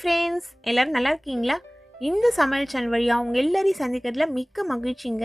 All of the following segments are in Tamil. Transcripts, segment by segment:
ஃப்ரெண்ட்ஸ் எல்லோரும் நல்லா இருக்கீங்களா? இந்த சமையல் சேனல் வழியாக அவங்க எல்லாரையும் சந்திக்கிறதுல மிக்க மகிழ்ச்சிங்க.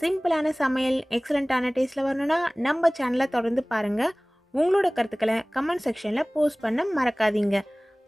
சிம்பிளான சமையல் எக்ஸலண்ட்டான டேஸ்ட்டில் வரணும்னா நம்ம சேனலை தொடர்ந்து பாருங்கள் உங்களோட கருத்துக்களை கமெண்ட் செக்ஷனில் போஸ்ட் பண்ண மறக்காதீங்க.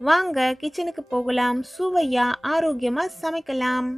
வாங்க கிச்சனுக்கு போகலாம். சுவையாக ஆரோக்கியமாக சமைக்கலாம்.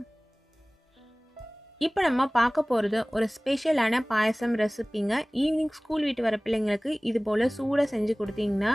இப்போ நம்ம பார்க்க போகிறது ஒரு ஸ்பெஷலான பாயசம் ரெசிபிங்க ஈவினிங் ஸ்கூல் வீட்டு வர பிள்ளைங்களுக்கு இது போல் சூடாக செஞ்சு கொடுத்தீங்கன்னா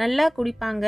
நல்லா குடிப்பாங்க.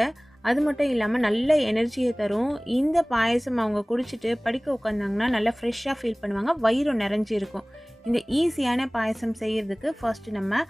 அது மட்டும் இல்லாமல் நல்ல எனர்ஜியை தரும். இந்த பாயசம் அவங்க குடிச்சிட்டு படிக்க உட்காந்தாங்கன்னா நல்லா ஃப்ரெஷ்ஷாக ஃபீல் பண்ணுவாங்க. வயிறு நிறைஞ்சி இருக்கும். இந்த ஈஸியான பாயசம் செய்கிறதுக்கு ஃபர்ஸ்ட் நம்ம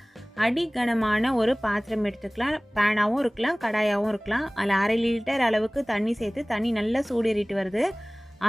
அடிகனமான ஒரு பாத்திரம் எடுத்துக்கலாம். பேனாகவும் இருக்கலாம் கடாயாகவும் இருக்கலாம். அதில் அரை லிட்டர் அளவுக்கு தண்ணி சேர்த்து தண்ணி நல்லா சூடேறிட்டு வருது.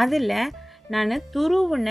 அதில் நான் துருவுன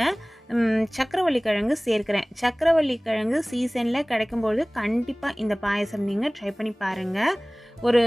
சக்கரவள்ளி கிழங்கு சேர்க்கிறேன். சக்கரவள்ளி கிழங்கு சீசனில் கிடைக்கும்போது கண்டிப்பாக இந்த பாயசம் நீங்கள் ட்ரை பண்ணி பாருங்கள் ஒரு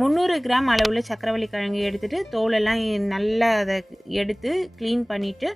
முந்நூறு கிராம் அளவில் சக்கரவள்ளி கிழங்கு எடுத்துகிட்டு தோலெல்லாம் நல்லா அதை எடுத்து க்ளீன் பண்ணிவிட்டு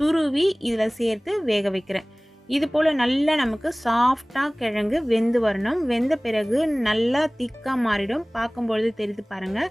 துருவி இதில் சேர்த்து வேக வைக்கிறேன். இது போல் நல்லா நமக்கு சாஃப்டாக கிழங்கு வெந்து வரணும். வெந்த பிறகு நல்லா திக்காக மாறிடும். பார்க்கும்பொழுது தெரிந்து பாருங்கள்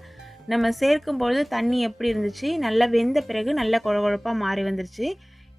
நம்ம சேர்க்கும் பொழுது தண்ணி எப்படி இருந்துச்சு? நல்லா வெந்த பிறகு நல்லா குழகுழப்பாக மாறி வந்துருச்சு.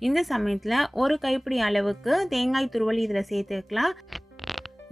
இந்த சமயத்தில் ஒரு கைப்பிடி அளவுக்கு தேங்காய் துருவல் இதில் சேர்த்துக்கலாம்.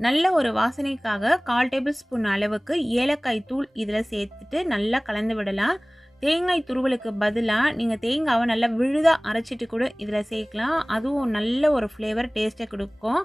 நல்ல ஒரு வாசனைக்காக கால் டேபிள் ஸ்பூன் அளவுக்கு ஏலக்காய் தூள் இதில் சேர்த்துட்டு நல்லா கலந்து விடலாம். தேங்காய் துருவலுக்கு பதிலாக நீங்கள் தேங்காவை நல்லா விழுதாக அரைச்சிட்டு கூட இதில் சேர்க்கலாம். அதுவும் நல்ல ஒரு ஃப்ளேவர் டேஸ்ட்டை கொடுக்கும்.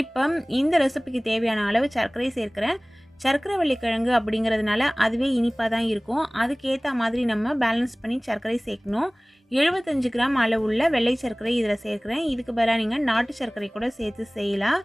இப்போ இந்த ரெசிபிக்கு தேவையான அளவு சர்க்கரை சேர்க்கிறேன் சர்க்கரை வள்ளிக்கிழங்கு அப்படிங்கிறதுனால அதுவே இனிப்பாக தான் இருக்கும். அதுக்கேற்ற மாதிரி நம்ம பேலன்ஸ் பண்ணி சர்க்கரை சேர்க்கணும். எழுபத்தஞ்சு கிராம் அளவுள்ள வெள்ளை சர்க்கரை இதில் சேர்க்குறேன். இதுக்கு பதிலாக நீங்கள் நாட்டு சர்க்கரை கூட சேர்த்து செய்யலாம்.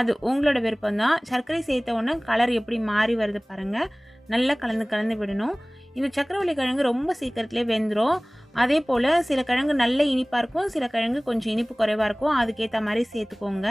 அது உங்களோட விருப்பம் தான். சர்க்கரை சேர்த்த உடனே கலர் எப்படி மாறி வருது பாருங்கள் நல்லா கலந்து கலந்து விடணும். இந்த சக்கரவள்ளி கிழங்கு ரொம்ப சீக்கிரத்துலேயே வெந்துடும் அதே போல் சில கிழங்கு நல்ல இனிப்பாக இருக்கும். சில கிழங்கு கொஞ்சம் இனிப்பு குறைவாக இருக்கும். அதுக்கேற்ற மாதிரி சேர்த்துக்கோங்க.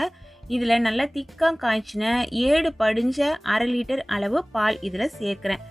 இதில் நல்லா திக்காக காய்ச்சின ஏழு படிஞ்ச அரை லிட்டர் அளவு பால் இதில் சேர்க்குறேன்.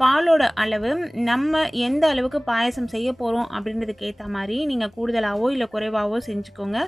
பாலோட அளவு நம்ம எந்த அளவுக்கு பாயசம் செய்ய போகிறோம் அப்படின்றதுக்கு ஏற்ற மாதிரி நீங்கள் கூடுதலாகவோ இல்லை குறைவாகவோ செஞ்சுக்கோங்க.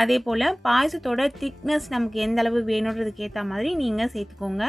அதே போல் பாயசத்தோட திக்னஸ் நமக்கு எந்த அளவு வேணுன்றதுக்கு ஏற்ற மாதிரி நீங்கள் சேர்த்துக்கோங்க.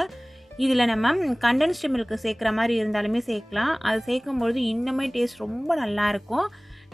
இதில் நம்ம கண்டென்ஸ்டு மில்க் சேர்க்குற மாதிரி இருந்தாலுமே சேர்க்கலாம். அது சேர்க்கும்பொழுது இன்னுமே டேஸ்ட் ரொம்ப நல்லாயிருக்கும்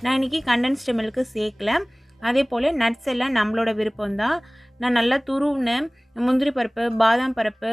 நான் இன்றைக்கி கண்டென்ஸ்டு மில்க்கு சேர்க்கல. அதே போல் நட்ஸ் எல்லாம் நம்மளோட விருப்பம்தான். நான் நல்லா துருவுனேன் முந்திரி பருப்பு பாதாம் பருப்பு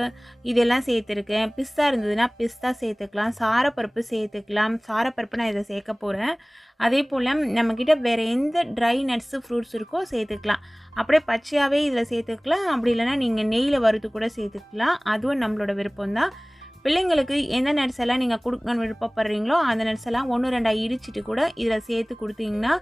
இதெல்லாம் சேர்த்துருக்கேன். பிஸ்தா இருந்ததுன்னா பிஸ்தா சேர்த்துக்கலாம். சாரப்பருப்பு சேர்த்துக்கலாம். சாரப்பருப்பு நான் இதை சேர்க்க போகிறேன் அதே போல் நம்மக்கிட்ட வேறு எந்த ட்ரை நட்ஸு ஃப்ரூட்ஸ் இருக்கோ சேர்த்துக்கலாம். அப்படியே பச்சையாகவே இதில் சேர்த்துக்கலாம். அப்படி இல்லைன்னா நீங்கள் நெய்யில் வறுத்து கூட சேர்த்துக்கலாம். அதுவும் நம்மளோட விருப்பம் தான் பிள்ளைங்களுக்கு எந்த நட்ஸ் எல்லாம் நீங்கள் கொடுக்கணும்னு விருப்பப்படுறீங்களோ அந்த நட்ஸ் எல்லாம் ஒன்று ரெண்டாக இடிச்சிட்டு கூட இதில் சேர்த்து கொடுத்தீங்கன்னா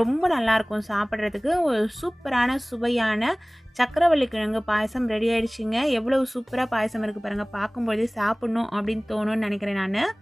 ரொம்ப நல்லாயிருக்கும் சாப்பிட்றதுக்கு. ஒரு சூப்பரான சுவையான சக்கரவள்ளி கிழங்கு பாயசம் ரெடி ஆகிடுச்சிங்க எவ்வளோ சூப்பராக பாயசம் இருக்குது பாருங்கள் பார்க்கும்பொழுதே சாப்பிட்ணும் அப்படின்னு தோணும்னு நினைக்கிறேன் நான்.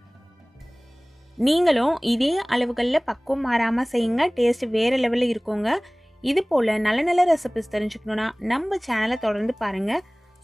நீங்களும் இதே அளவுகளில் பக்குவம் மாறாமல் செய்யுங்க. டேஸ்ட் வேறு லெவலில் இருக்குங்க. இது போல் நல்ல நல்ல ரெசிபிஸ் தெரிஞ்சுக்கணுன்னா நம்ம சேனலை தொடர்ந்து பாருங்கள்